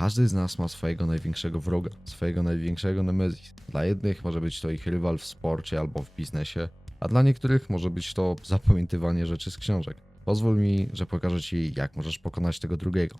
każdy z nas ma swojego największego wroga, swojego największego nemezis. Dla jednych może być to ich rywal w sporcie albo w biznesie, a dla niektórych może być to zapamiętywanie rzeczy z książek. Pozwól mi, że pokażę Ci, jak możesz pokonać tego drugiego.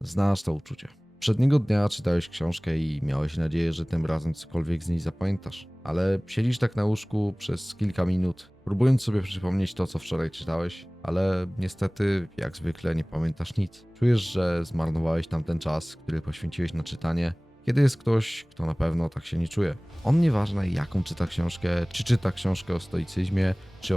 Znasz to uczucie. Przedniego dnia czytałeś książkę i miałeś nadzieję, że tym razem cokolwiek z niej zapamiętasz, ale siedzisz tak na łóżku przez kilka minut, próbując sobie przypomnieć to, co wczoraj czytałeś, ale niestety, jak zwykle, nie pamiętasz nic. Czujesz, że zmarnowałeś tamten czas, który poświęciłeś na czytanie, kiedy jest ktoś, kto na pewno tak się nie czuje. On nieważne jaką czyta książkę, czy czyta książkę o stoicyzmie, czy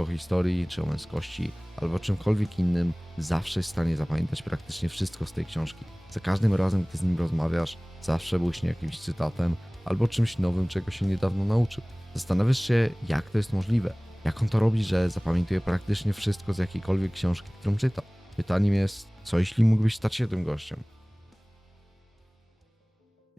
o historii, czy o męskości, albo czymkolwiek innym, zawsze jest w stanie zapamiętać praktycznie wszystko z tej książki. Za każdym razem, gdy z nim rozmawiasz, zawsze błyśnie jakimś cytatem albo czymś nowym, czego się niedawno nauczył. Zastanawiasz się, jak to jest możliwe. Jak on to robi, że zapamiętuje praktycznie wszystko z jakiejkolwiek książki, którą czyta. Pytaniem jest, co jeśli mógłbyś stać się tym gościem?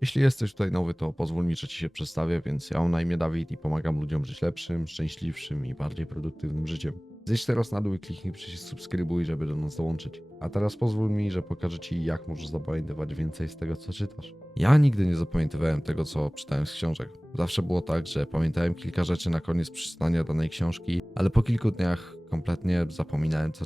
Jeśli jesteś tutaj nowy, to pozwól mi, że ci się przedstawię, więc ja mam na imię Dawid i pomagam ludziom żyć lepszym, szczęśliwszym i bardziej produktywnym życiem. Zejdź teraz na dół i kliknij przycisk subskrybuj, żeby do nas dołączyć. A teraz pozwól mi, że pokażę ci, jak możesz zapamiętywać więcej z tego, co czytasz. Ja nigdy nie zapamiętywałem tego, co czytałem z książek. Zawsze było tak, że pamiętałem kilka rzeczy na koniec przeczytania danej książki, ale po kilku dniach kompletnie zapominałem, co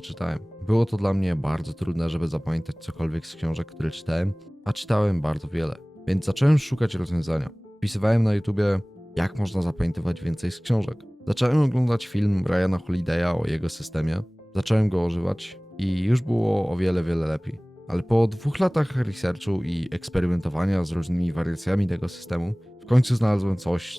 czytałem. Było to dla mnie bardzo trudne, żeby zapamiętać cokolwiek z książek, które czytałem, a czytałem bardzo wiele. Więc zacząłem szukać rozwiązania. Wpisywałem na YouTubie, jak można zapamiętywać więcej z książek. Zacząłem oglądać film Ryana Holiday'a o jego systemie, zacząłem go używać i już było o wiele, wiele lepiej. Ale po dwóch latach researchu i eksperymentowania z różnymi wariacjami tego systemu, w końcu znalazłem coś,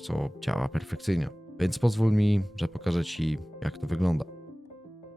co działa perfekcyjnie. Więc pozwól mi, że pokażę Ci, jak to wygląda.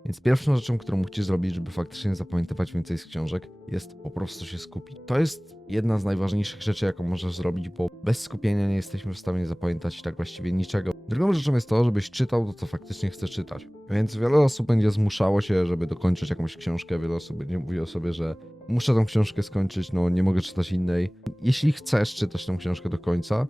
Więc pierwszą rzeczą, którą musisz zrobić, żeby faktycznie zapamiętywać więcej z książek, jest po prostu się skupić. To jest jedna z najważniejszych rzeczy, jaką możesz zrobić, bo bez skupienia nie jesteśmy w stanie zapamiętać tak właściwie niczego. Drugą rzeczą jest to, żebyś czytał to, co faktycznie chce czytać. Więc wiele osób będzie zmuszało się, żeby dokończyć jakąś książkę, wiele osób będzie mówiło sobie, że muszę tą książkę skończyć, no nie mogę czytać innej. Jeśli chcesz czytać tą książkę do końca,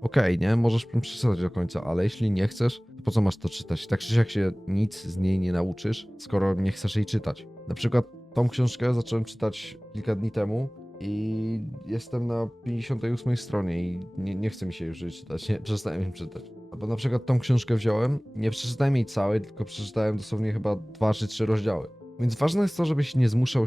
okej, nie, możesz przeczytać do końca, ale jeśli nie chcesz, po co masz to czytać? Tak czy siak się nic z niej nie nauczysz, skoro nie chcesz jej czytać. Na przykład tą książkę zacząłem czytać kilka dni temu i jestem na 58 stronie i nie, nie chce mi się już jej czytać, nie, przestałem ją czytać. Albo na przykład tą książkę wziąłem, nie przeczytałem jej całej, tylko przeczytałem dosłownie chyba dwa czy trzy rozdziały. Więc ważne jest to, żebyś nie zmuszał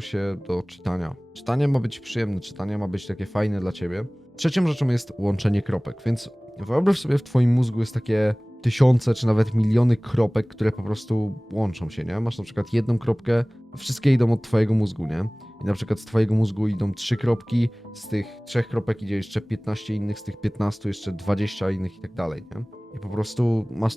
się do czytania. Czytanie ma być przyjemne, czytanie ma być takie fajne dla ciebie. Trzecią rzeczą jest łączenie kropek, więc wyobraź sobie w twoim mózgu jest takie tysiące czy nawet miliony kropek, które po prostu łączą się, nie? Masz na przykład jedną kropkę, a wszystkie idą od twojego mózgu, nie? I na przykład z twojego mózgu idą trzy kropki, z tych trzech kropek idzie jeszcze 15 innych, z tych 15 jeszcze 20 innych i tak dalej, nie? I po prostu masz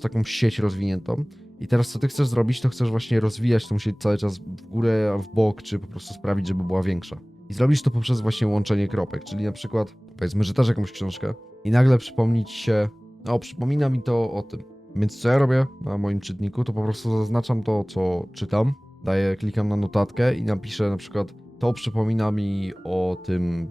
taką sieć rozwiniętą. I teraz co ty chcesz zrobić, to chcesz właśnie rozwijać tą sieć cały czas w górę, a w bok, czy po prostu sprawić, żeby była większa. I zrobisz to poprzez właśnie łączenie kropek, czyli na przykład powiedzmy, że też jakąś książkę i nagle przypomnieć się, o, przypomina mi to o tym. Więc co ja robię na moim czytniku, to po prostu zaznaczam to, co czytam, daję, klikam na notatkę i napiszę na przykład to przypomina mi o tym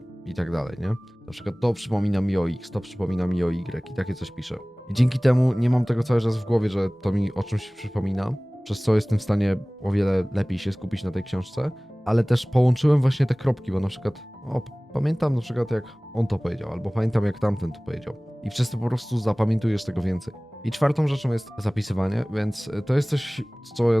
i tak dalej, nie? Na przykład to przypomina mi o X, to przypomina mi o Y i takie coś piszę. I dzięki temu nie mam tego cały czas w głowie, że to mi o czymś przypomina, przez co jestem w stanie o wiele lepiej się skupić na tej książce, ale też połączyłem właśnie te kropki, bo na przykład, o, pamiętam na przykład jak on to powiedział, albo pamiętam jak tamten to powiedział. I przez to po prostu zapamiętujesz tego więcej. I czwartą rzeczą jest zapisywanie, więc y, to jest coś, co ja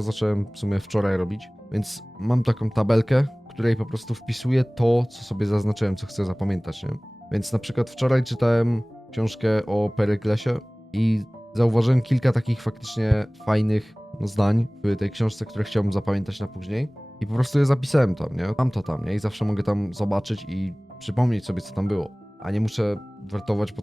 zacząłem w sumie wczoraj robić. Więc mam taką tabelkę, w której po prostu wpisuję to, co sobie zaznaczyłem, co chcę zapamiętać, nie? Więc na przykład wczoraj czytałem książkę o Peryklesie i zauważyłem kilka takich faktycznie fajnych zdań w tej książce, które chciałbym zapamiętać na później. I po prostu je zapisałem tam, nie? Mam to tam, nie? I zawsze mogę tam zobaczyć i przypomnieć sobie, co tam było. A nie muszę wertować po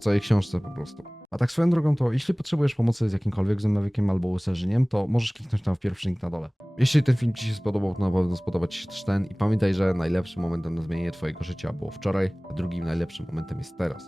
całej książce po prostu. A tak swoją drogą, to jeśli potrzebujesz pomocy z jakimkolwiek złym albo userzeniem, to możesz kliknąć tam w pierwszy link na dole. Jeśli ten film Ci się spodobał, to na pewno spodoba Ci się też ten. I pamiętaj, że najlepszym momentem na zmienienie Twojego życia było wczoraj, a drugim najlepszym momentem jest teraz.